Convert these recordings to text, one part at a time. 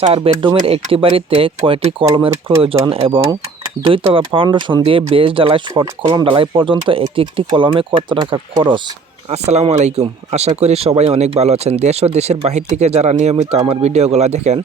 চার বেডরুমের একটি বাড়িতে কয়টি কলমের প্রয়োজন এবং দুই তলা ফাউন্ডেশন দিয়ে বেস ডালাই শর্ট কলম ডালাই পর্যন্ত একটি একটি কলমে কত টাকা খরচ? আসসালামু আলাইকুম। আশা করি সবাই অনেক ভালো আছেন। দেশ ও দেশের বাহির থেকে যারা নিয়মিত আমার ভিডিওগুলো দেখেন,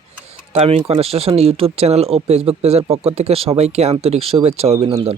তামিম কনস্ট্রাকশন ইউটিউব চ্যানেল ও ফেসবুক পেজের পক্ষ থেকে সবাইকে আন্তরিক শুভেচ্ছা অভিনন্দন।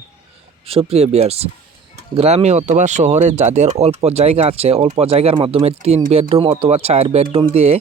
সুপ্রিয় বিয়ার্স গ্রামে অথবা শহরে যাদের অল্প জায়গা আছে, অল্প জায়গার মাধ্যমে তিন বেডরুম অথবা চার বেডরুম দিয়ে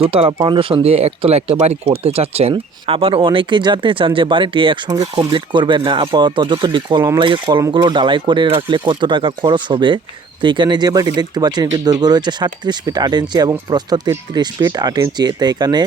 দোতলা ফাউন্ডেশন দিয়ে একতলা একটা বাড়ি করতে চাচ্ছেন। আবার অনেকেই জানতে চান যে বাড়িটি একসঙ্গে কমপ্লিট করবেন না। আপাতত যতটি কলম লাগে, কলমগুলো ডালাই করে রাখলে কত টাকা খরচ হবে? তো এখানে যে বাড়িটি দেখতে পাচ্ছেন এটির দৈর্ঘ্য রয়েছে সাতত্রিশ ফিট আট ইঞ্চি এবং প্রস্থ তেত্রিশ ফিট আট ইঞ্চি। তো এখানে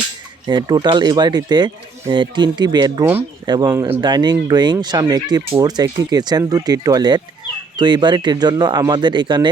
টোটাল এই বাড়িটিতে তিনটি বেডরুম এবং ডাইনিং, ড্রয়িং, সামনে একটি পোর্চ, একটি কিচেন, দুটি টয়লেট। তো এই বাড়িটির জন্য আমাদের এখানে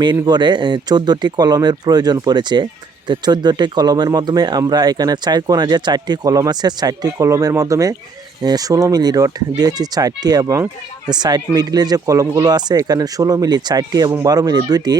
মেন গড়ে চোদ্দোটি কলমের প্রয়োজন পড়েছে। তো চোদ্দোটি কলমের মাধ্যমে আমরা এখানে চার কোনা যে চারটি কলম আছে, চারটি কলমের মাধ্যমে ষোলো মিলি রড দিয়েছি চারটি এবং সাইড মিডিলে যে কলমগুলো আছে, এখানে ষোলো মিলি, চারটি এবং বারো মিলি দুইটি।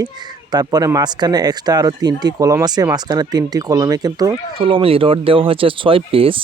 তারপরে মাঝখানে এক্সট্রা আরও তিনটি কলম আছে, মাঝখানে তিনটি কলমে কিন্তু ষোলো মিলি রড দেওয়া হয়েছে ছয় পিস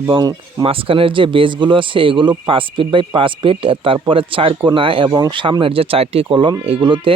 এবং মাঝখানের যে বেসগুলো আছে, এগুলো পাঁচ ফিট বাই পাঁচ ফিট তারপরে চার কোনা এবং সামনের যে চারটি কলম, এগুলোতে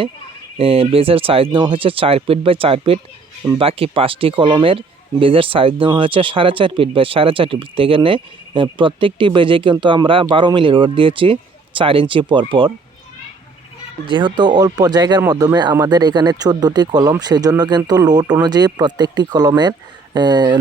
বেজের সাইজ নেওয়া হয়েছে চার ফিট বাই চার ফিট বাকি পাঁচটি কলমের বেজের সাইজ দেওয়া হয়েছে সাড়ে চার ফিট বাই সাড়ে চার ফিট এখানে আহ, প্রত্যেকটি বেজে কিন্তু আমরা বারো মিলি রোড দিয়েছি চার ইঞ্চি পর পর। যেহেতু অল্প জায়গার মাধ্যমে আমাদের এখানে চোদ্দোটি কলম সেই জন্য কিন্তু লোড অনুযায়ী প্রত্যেকটি কলমের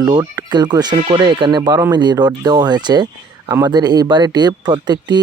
লোড ক্যালকুলেশন করে এখানে বারো মিলি রড দেওয়া হয়েছে। আমাদের এই বাড়িটি প্রত্যেকটি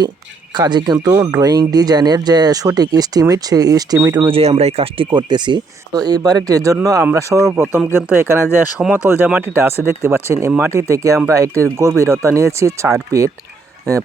কাজে কিন্তু ড্রয়িং ডিজাইনের যে সঠিক এস্টিমেট সেই এস্টিমেট অনুযায়ী আমরা এই কাজটি করতেছি। তো এই বাড়িটির জন্য আমরা সর্বপ্রথম কিন্তু এখানে যে সমতল যে মাটিটা আছে দেখতে পাচ্ছেন, এই মাটি থেকে আমরা এটির গভীরতা নিয়েছি চার ফিট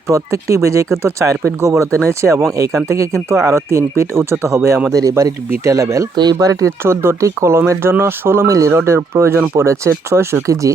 প্রত্যেকটি বেজে কিন্তু চার ফিট গোবরতে নিয়েছি এবং এইখান থেকে কিন্তু আরও তিন ফিট উচ্চতা হবে আমাদের এই বাড়ির বিটা লেভেল তো এই বাড়িটির চোদ্দোটি কলমের জন্য ষোলো মিলি রডের প্রয়োজন পড়েছে ছয়শো কেজি।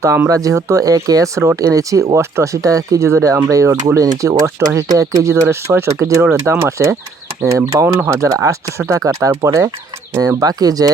তো আমরা যেহেতু এক এস রড এনেছি, অষ্টআশি টাকা কেজি ধরে আমরা এই রডগুলো এনেছি। অষ্টআশি টাকা কেজি ধরে ছয়শো কেজি রডের দাম আসে বাউন্ন হাজার আটশোশো টাকা। তারপরে বাকি যে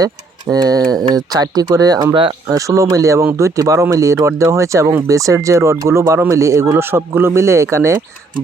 চারটি করে আমরা ষোলো মিলি এবং দুইটি বারো মিলি রড দেওয়া হয়েছে এবং বেসের যে রডগুলো বারো মিলি, এগুলো সবগুলো মিলে এখানে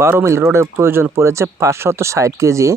বারো মিলি রডের প্রয়োজন পড়েছে পাঁচশত ষাট কেজি।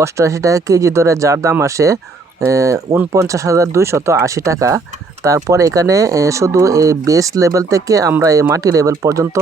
অষ্টআশি টাকা কেজি ধরে যার দাম আসে উনপঞ্চাশ হাজার দুইশত আশি টাকা। তারপর এখানে শুধু এই বেস লেভেল থেকে আমরা এই মাটি লেভেল পর্যন্ত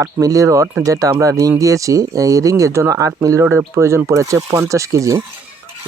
আট মিলি রড যেটা আমরা রিং দিয়েছি, এই রিংয়ের জন্য আট মিলি রডের প্রয়োজন পড়েছে পঞ্চাশ কেজি।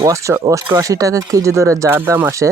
অষ্ট অষ্টআশি টাকা কেজি ধরে যার দাম আসে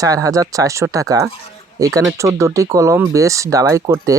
চার হাজার চারশো টাকা। এখানে চোদ্দোটি কলম বেশ ডালাই করতে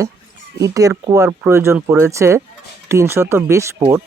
ইটের কুয়ার প্রয়োজন পড়েছে তিনশত বিশ ফুট।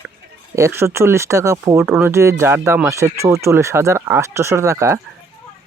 একশো চল্লিশ টাকা ফুট অনুযায়ী যার দাম আসে চৌচল্লিশ হাজার আটশোশো টাকা।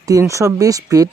তিনশো বিশ ফিট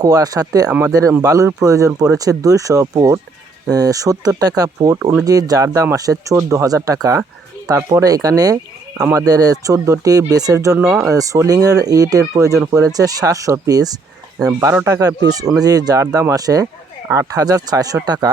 কুয়ার সাথে আমাদের বালুর প্রয়োজন পড়েছে দুইশো ফুট সত্তর টাকা ফুট অনুযায়ী যার দাম আসে চোদ্দ হাজার টাকা। তারপরে এখানে আমাদের চোদ্দোটি বেসের জন্য সোলিংয়ের ইটের প্রয়োজন পড়েছে সাতশো পিস বারো টাকা পিস অনুযায়ী যার দাম আসে আট হাজার চারশো টাকা।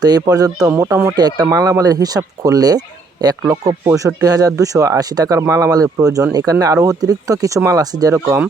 তো এই পর্যন্ত মোটামুটি একটা মালামালের হিসাব করলে এক লক্ষ পঁয়ষট্টি হাজার দুশো আশি টাকার মালামালের প্রয়োজন। এখানে আরও অতিরিক্ত কিছু মাল আছে যেরকম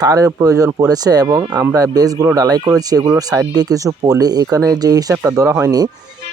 তারের প্রয়োজন পড়েছে এবং আমরা বেসগুলো ডালাই করেছি, এগুলোর সাইড দিয়ে কিছু পলি। এখানে যে হিসাবটা ধরা হয়নি,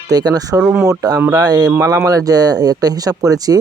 তো এখানে সর্বমোট আমরা এই মালামালের যে একটা হিসাব করেছি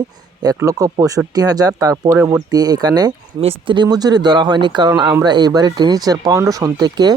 এক লক্ষ পঁয়ষট্টি হাজার। তার পরবর্তী এখানে মিস্ত্রি মজুরি ধরা হয়নি, কারণ আমরা এই বাড়িটি নিচের ফাউন্ডেশন থেকে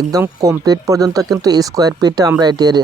একদম কমপ্লিট পর্যন্ত কিন্তু স্কোয়ার ফিটে আমরা এটির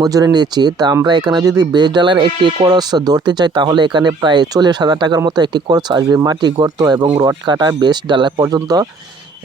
মজুরি নিয়েছি। তা আমরা এখানে যদি বেশ ডালার একটি খরচ ধরতে চাই, তাহলে এখানে প্রায় চল্লিশ হাজার টাকার মতো একটি খরচ আসবে। মাটি, গর্ত এবং রড কাটা বেশ ডালা পর্যন্ত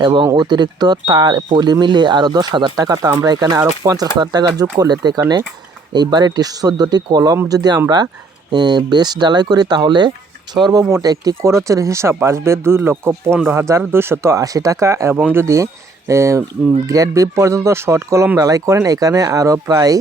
এবং অতিরিক্ত তার পলি মিলে আরও দশ হাজার টাকা। তা আমরা এখানে আরও পঞ্চাশ হাজার টাকা যোগ করলে তো এখানে এই বাড়িটির চোদ্দোটি কলম যদি আমরা বেস ডালাই করি তাহলে সর্বমোট একটি খরচের হিসাব আসবে দুই লক্ষ পনেরো হাজার দুইশত আশি টাকা এবং যদি গ্রেড বি পর্যন্ত শর্ট কলম ডালাই করেন, এখানে আরও প্রায়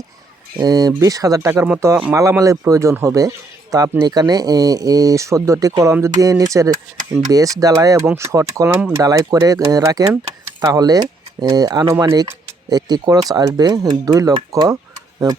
বিশ হাজার টাকার মতো মালামালের প্রয়োজন হবে। তো আপনি এখানে এই চোদ্দোটি কলম যদি নিচের বেস ডালাই এবং শর্ট কলম ডালাই করে রাখেন, তাহলে আনুমানিক একটি খরচ আসবে দুই লক্ষ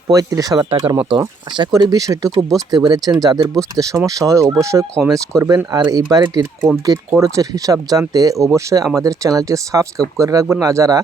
পঁয়ত্রিশ হাজার টাকার মতো। আশা করি বিষয়টুকু বুঝতে পেরেছেন। যাদের বুঝতে সমস্যা হয় অবশ্যই কমেন্টস করবেন। আর এই বাড়িটির কমপ্লিট খরচের হিসাব জানতে অবশ্যই আমাদের চ্যানেলটি সাবস্ক্রাইব করে রাখবেন। আর যারা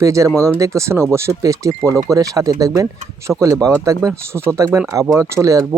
পেজের মাধ্যমে দেখতেছেন, অবশ্যই পেজটি ফলো করে সাথে থাকবেন। সকলে ভালো থাকবেন, সুস্থ থাকবেন। আবার চলে আসব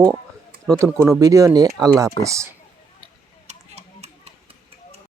নতুন কোনো ভিডিও নিয়ে। আল্লাহ হাফিজ।